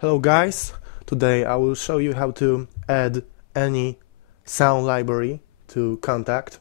Hello guys, today I will show you how to add any sound library to Kontakt.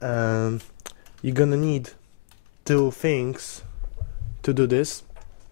Um, you're gonna need two things to do this.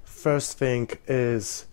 First thing is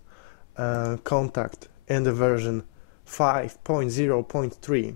uh, Kontakt in the version 5.0.3.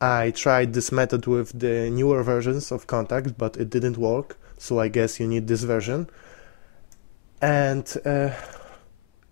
I tried this method with the newer versions of Kontakt, but it didn't work so I guess you need this version and uh,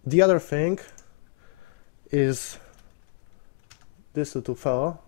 the other thing is this little file,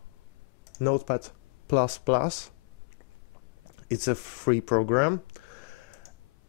Notepad++. It's a free program.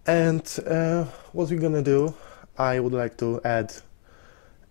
And uh, what we're gonna do, I would like to add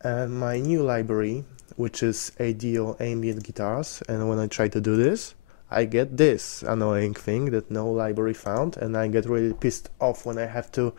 uh, my new library, which is ADO ambient guitars. And when I try to do this, I get this annoying thing that no library found, and I get really pissed off when I have to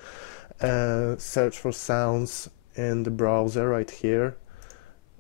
uh, search for sounds in the browser right here.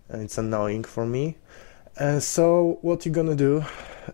It's annoying for me. Uh, so what you're gonna do?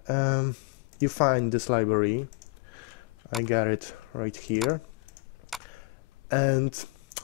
Um, you find this library. I got it right here. And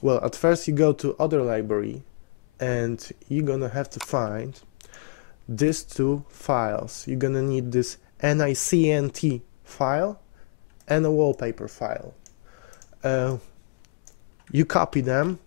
well at first you go to other library and you're gonna have to find these two files. You're gonna need this NICNT file and a wallpaper file. Uh, you copy them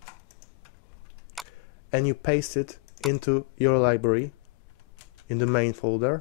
and you paste it into your library in the main folder.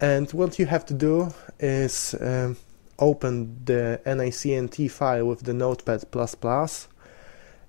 And what you have to do is um, open the NICNT file with the notepad++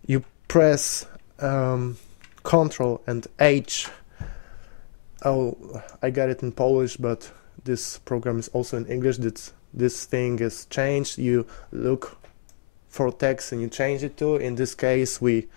you press um, Ctrl and H. Oh I got it in Polish but this program is also in English. This, this thing is changed. You look for text and you change it to. In this case, we,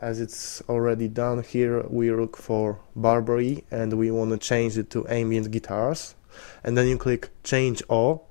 as it's already done here, we look for Barbary and we want to change it to ambient guitars. And then you click change all.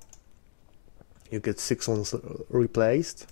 You get six ones replaced.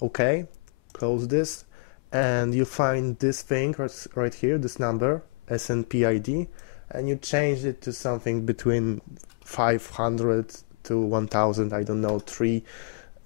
Okay, close this. And you find this thing right here, this number, SNPID, and you change it to something between 500 to 1000, I don't know, three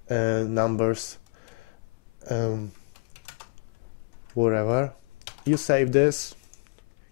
uh, numbers um, whatever. You save this.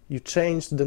You change the,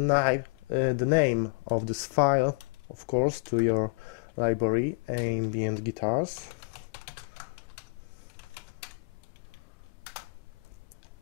uh, the name of this file of course to your library ambient guitars.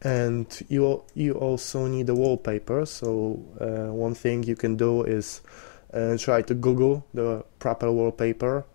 And you you also need a wallpaper. So uh, one thing you can do is uh, try to google the proper wallpaper.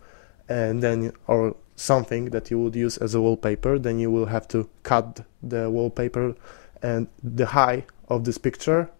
And then or something that you would use as a wallpaper then you will have to cut the wallpaper and the high of this picture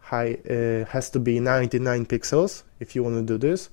high uh, has to be 99 pixels if you want to do this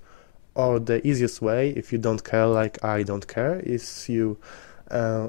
or the easiest way if you don't care like I don't care is you uh,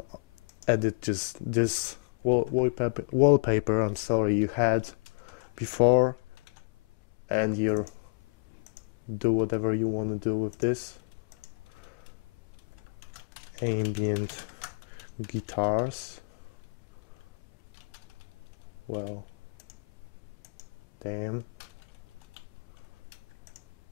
edit just this wall wallpaper wallpaper I'm sorry you had before and you do whatever you want to do with this ambient guitars. Well damn.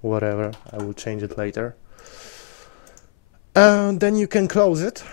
Whatever I will change it later. And then you can close it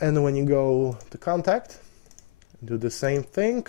and when you go to Kontakt do the same thing.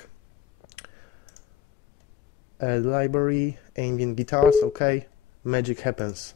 Add library ambient guitars okay. Magic happens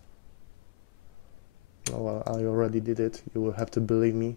oh, I already did it. You will have to believe me.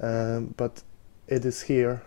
Um, but it is here.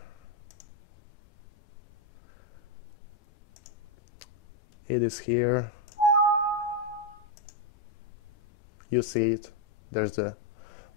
It is here. You see it. There's the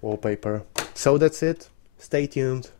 wallpaper. So that's it. Stay tuned.